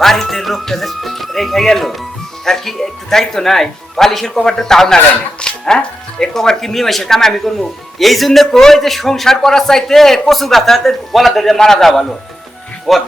বাড়িতে লোকটা যে রেখে গেল, আর কি একটু দায়িত্ব নাই, বালিশের কভারটা তাও না হ্যাঁ? এই কভার কি মেয়ে কামে আমি করব? এই জন্য কই যে সংসার করার চাইতে কচু গাছাতে গলা ধরে মারা যাওয়া ভালো।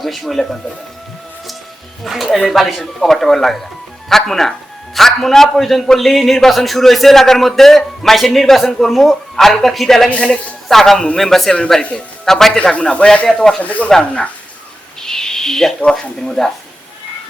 বেশি মহিলা কন্ট্রোল বালিশের কভার টভার লাগে না। থাকব না। থাকব না, প্রয়োজন পড়লে নির্বাচন শুরু হয়েছে এলাকার মধ্যে। মাইসের নির্বাচন করব, আর ওটা খিদা লাগে খালি চা খামু মেম্বার সাহেবের বাড়িতে। তা বাড়িতে থাকব না। বইয়াতে এত অশান্তি করবে না। যে একটা অশান্তির মধ্যে আছে।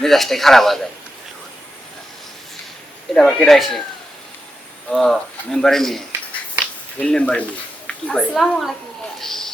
মেজাজটাই খারাপ হয়ে যায়। এটা আবার কেটে আসে ও মেম্বারের মেয়ে। ফিল্ড মেম্বারের মেয়ে। কি করে?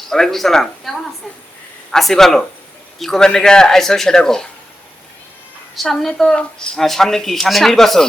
ওয়ালাইকুম সালাম। কেমন আছেন? আছি ভালো। কি করবেন নাকি আইসো সেটা কো সামনে তো হ্যাঁ সামনে কি? সামনে নির্বাচন?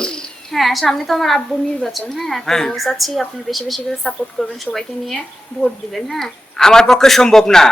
হ্যাঁ সামনে তো আমার আব্বুর নির্বাচন। হ্যাঁ তো হ্যাঁ। চাচ্ছি আপনি বেশি বেশি করে সাপোর্ট করবেন সবাইকে নিয়ে ভোট দিবেন হ্যাঁ। আমার পক্ষে সম্ভব না।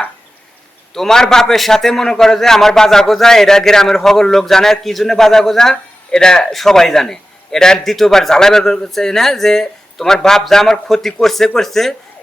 তোমার বাপের সাথে মনে করো যে আমার বাজা গোজা এটা গ্রামের সকল লোক জানে আর কি জন্য বাজা গোজা? এটা সবাই জানে। এটা দ্বিতীয়বার জ্বালা বের করছে না যে তোমার বাপ যা আমার ক্ষতি করছে করছে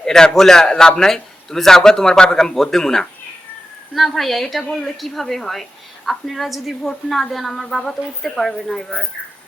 এটা বলে লাভ নাই। তুমি যাও গা তোমার বাপকে আমি ভোট দেবো না। না ভাইয়া এটা বললে কীভাবে হয়? আপনারা যদি ভোট না দেন আমার বাবা তো উঠতে পারবে না এবার।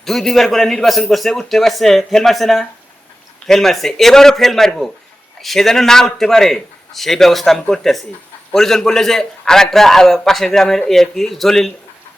দুই দুইবার করে নির্বাচন করছে উঠতে পারছে ফেল মারছে না? ফেল মারছে এবারও ফেল মারবো। সে যেন না উঠতে পারে সেই ব্যবস্থা আমি করতেছি। প্রয়োজন পড়লে যে আর একটা পাশের গ্রামের কি, জলিল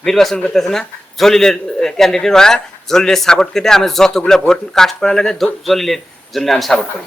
নির্বাচন করতেছে না? জলিলের ক্যান্ডিডেট হয় জলিলের সাপোর্ট কেটে আমি যতগুলো ভোট কাস্ট করা লাগে জলিলের জন্য আমি সাপোর্ট করি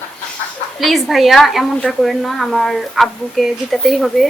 প্লিজ ভাইয়া, এমনটা করেন না। আমার আব্বুকে জিতাতেই হবে।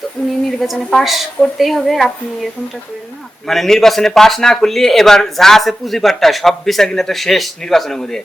তো উনি নির্বাচনে পাশ করতেই হবে আপনি এরকমটা করেন না। মানে নির্বাচনে পাস না করলে এবার যা আছে পুঁজিপাটটা সব বিচার কিনা তো শেষ নির্বাচনের মধ্যে।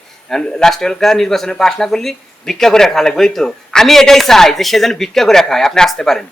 লাস্ট নির্বাচনে পাস না করলে ভিক্ষা করে লাগবে তো। আমি এটাই চাই যে সে যেন ভিক্ষা করে খায় আপনি আসতে পারেন।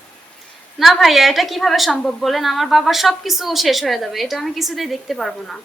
না ভাইয়া এটা কীভাবে সম্ভব বলেন? আমার বাবার সবকিছু শেষ হয়ে যাবে এটা আমি কিছুতেই দেখতে পারব না।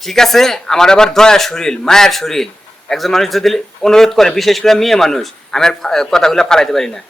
ঠিক আছে আমার আবার দয়া শরীর মায়ের শরীর। একজন মানুষ যদি অনুরোধ করে বিশেষ করে মেয়ে মানুষ আমি আর কথাগুলো ফালাইতে পারি না।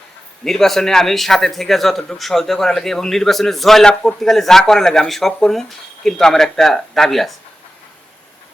নির্বাচনে আমি সাথে থেকে যতটুকু সহযোগিতা করা লাগে এবং নির্বাচনে জয় লাভ করতে গেলে যা করা লাগে আমি সব করব কিন্তু আমার একটা দাবি আছে।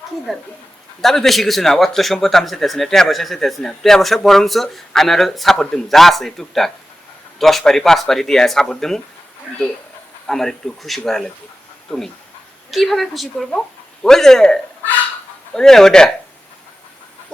কি দাবি? দাবি বেশি কিছু না অর্থ সম্পদ আমি চেতেছি না টেয়া পয়সা চেতেছি না। টেয়া পয়সা বরঞ্চ আমি আরও সাপোর্ট দেবো যা আছে টুকটাক। দশ পারি পাঁচ পারি দিয়ে সাপোর্ট দেবো কিন্তু আমার একটু খুশি করা লাগবে। তুমি? কীভাবে খুশি করব? ওই যে ওই যে ওটা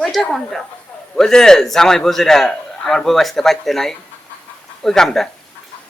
ওইটা কোনটা? ওই যে জামাই বজুরা আমার বউ আজকে পাইতে নাই। ওই গামটা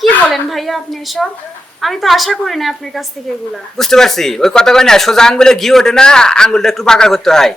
কি বলেন ভাইয়া আপনি এসব? আমি তো আশা করি না আপনার কাছ থেকে এগুলা। বুঝতে পারছি। ওই কথা কয় না সোজা আঙ্গুলে ঘি ওঠে না আঙ্গুলটা একটু বাঁকা করতে হয়।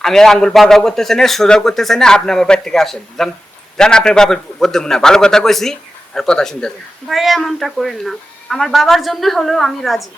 আমি আর আঙ্গুল বাঁকাও করতেছে না সোজাও করতেছে না আপনি আমার বাড়ি থেকে আসেন। জান জান আপনার বাপের বলতে না। ভালো কথা কইছি আর কথা শুনতেছেন ভাইয়া এমনটা করেন না। আমার বাবার জন্য হলেও আমি রাজি।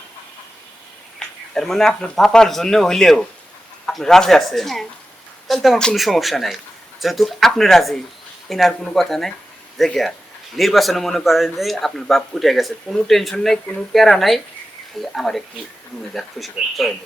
এর মানে আপনার বাবার জন্য হইলেও আপনি রাজি আছেন? হ্যাঁ। তাহলে তো আমার কোনো সমস্যা নাই। যেহেতু আপনি রাজি এনার কোনো কথা নাই। দেখে নির্বাচনে মনে করেন যে আপনার বাপ উঠে গেছে কোনো টেনশন নাই কোনো প্যারা নাই আমার একটি রুমে যাক খুশি করে চলেন।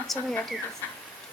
আচ্ছা ভাইয়া ঠিক আছে।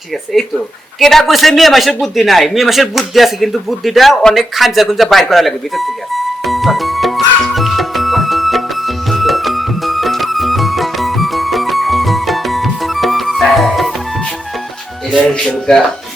ঠিক আছে এই তো। কেটা কইছে মেয়ে মাসের বুদ্ধি নাই মেয়ে মাসের বুদ্ধি আছে কিন্তু বুদ্ধিটা অনেক খাঞ্জা খুঞ্জা বাইর করা লাগে ভিতর থেকে। চল।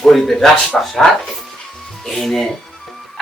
গরিবের রাজপ্রাসাদ এখানে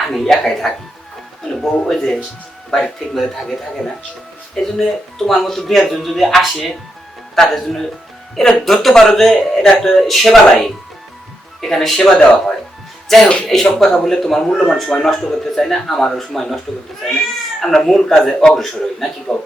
আমি একাই থাকি। বউ ওই যে বাড়ির ঠিক মতো থাকে থাকে না। এই জন্য তোমার মতো দু একজন যদি আসে, তাদের জন্য এটা ধরতে পারো যে এটা একটা সেবা এখানে সেবা দেওয়া হয়। যাই হোক, এইসব কথা বলে তোমার মূল্যবান সময় নষ্ট করতে চাই না, আমারও সময় নষ্ট করতে চাই না। আমরা মূল কাজে অগ্রসর হই, নাকি কও?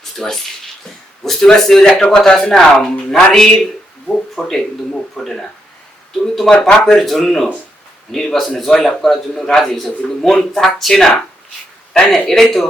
বুঝতে পারছি। বুঝতে পারছি, ওই যে একটা কথা আছে না নারীর বুক ফোটে, কিন্তু মুখ ফোটে না। তুমি তোমার বাপের জন্য নির্বাচনে জয়লাভ করার জন্য রাজি হয়েছো কিন্তু মন চাচ্ছে না। তাই না? এটাই তো।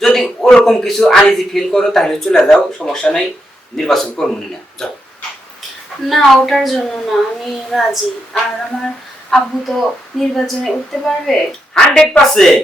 যদি ওরকম কিছু আনিজি ফিল করো তাহলে চলে যাও সমস্যা নাই নির্বাচন করব না। যাও। না ওটার জন্য না আমি রাজি। আর আমার আব্বু তো নির্বাচনে উঠতে পারবে? Hundred percent.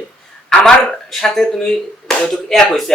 আমার সাথে তুমি যেহেতু এক হয়েছে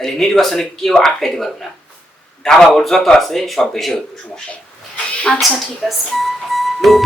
তাহলে নির্বাচনে কেউ আটকাইতে পারবে না। ধাবা ওর যত আছে সব বেশি হইবে সমস্যা আচ্ছা ঠিক আছে। লুক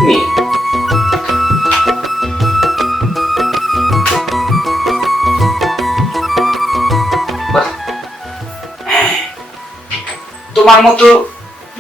তোমার মতো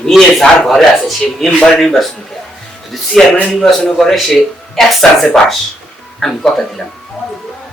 মেয়ে যার ঘরে আছে সে মেম্বার নির্বাচন করে। যদি চেয়ারম্যান নির্বাচন করে সে এক চান্সে পাস আমি কথা দিলাম।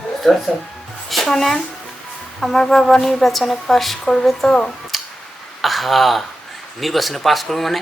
বুঝতে পারছ? শোনেন আমার বাবা নির্বাচনে পাশ করবে তো। আহা নির্বাচনে পাস করবে মানে?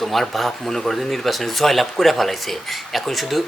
তোমার বাপ মনে করো যে নির্বাচনে জয়লাভ করে ফেলাইছে। এখন শুধু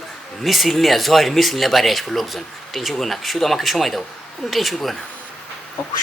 মিছিল নিয়ে জয়ের মিছিল নিয়ে বাইরে আসবে লোকজন। টেনশন করো না শুধু আমাকে সময় দাও। কোনো টেনশন করো না।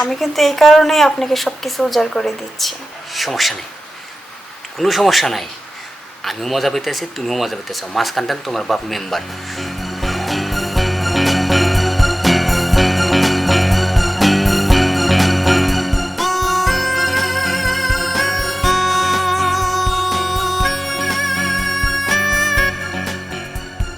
আমি কিন্তু এই কারণেই আপনাকে সব কিছু উজাড় করে দিচ্ছি। সমস্যা নেই। কোনো সমস্যা নাই। আমিও মজা পেতেছি তুমিও মজা পেতেছ মাঝখানটা তোমার বাপ মেম্বার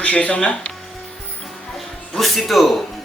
খুশি হয়েছো না? বুঝছি তো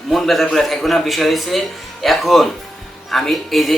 মন বেজার করে থাকব না বিষয় হয়েছে এখন আমি এই যে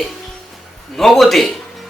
নগদে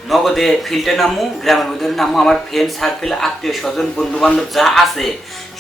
নগদে ফিল্ডে নামু গ্রামের মধ্যে নামু আমার ফ্রেন্ড সার্কেল আত্মীয় স্বজন বন্ধু বান্ধব যা আছে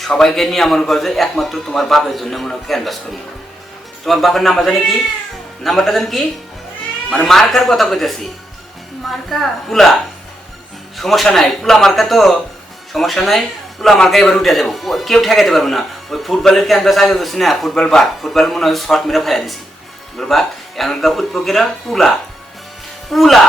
সবাইকে নিয়ে আমার করো যে একমাত্র তোমার বাপের জন্য মনে ক্যানভাস করি তোমার বাপের নাম্বার জানি কি? নাম্বারটা জানি কি? মানে মার্কার কথা কইতেছি। মার্কা? পুলা। সমস্যা নাই পুলা মার্কা তো সমস্যা নাই। পুলা মার্কা এবার উঠে যাব। কেউ ঠেকাইতে পারবে না। ওই ফুটবলের ক্যাম্পাস আগে গেছি না ফুটবল বাদ। ফুটবল মনে হয় শর্ট মেরে ফেলা দিছি। ফুটবল বাদ। এখনকার উৎপকেরা পুলা পুলা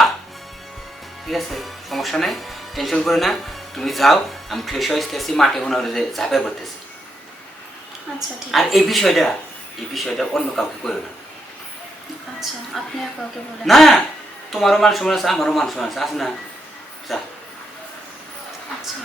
ঠিক আছে সমস্যা নাই টেনশন করে না। তুমি যাও আমি ফ্রেশ হয়ে আসতেছি মাঠে মনে হয় ঝাঁপে পড়তেছি। আচ্ছা আর এই বিষয়টা এই বিষয়টা অন্য কাউকে করো না। আচ্ছা না তোমারও মান সমান আছে আমারও মান সমান আছে। আছে না? যা। আচ্ছা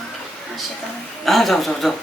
হ্যাঁ যাও যাও যাও।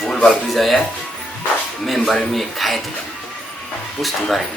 ভুলভাল বুঝাইয়া মেম্বারের মেয়ে খাইয়ে দিলাম। বুঝতে পারিনি।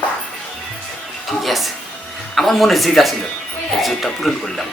ঠিক আছে। আমার মনে জিদ আছিল। এই জোরটা পূরণ করলাম।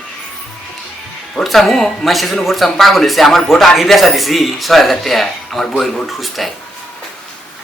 ভোট চামু মাসের জন্য ভোট চাম পাগল হয়েছে আমার ভোট আগে বেচা দিছি ছয় হাজার টাকা। আমার বইয়ের ভোট খুঁজতে হয়।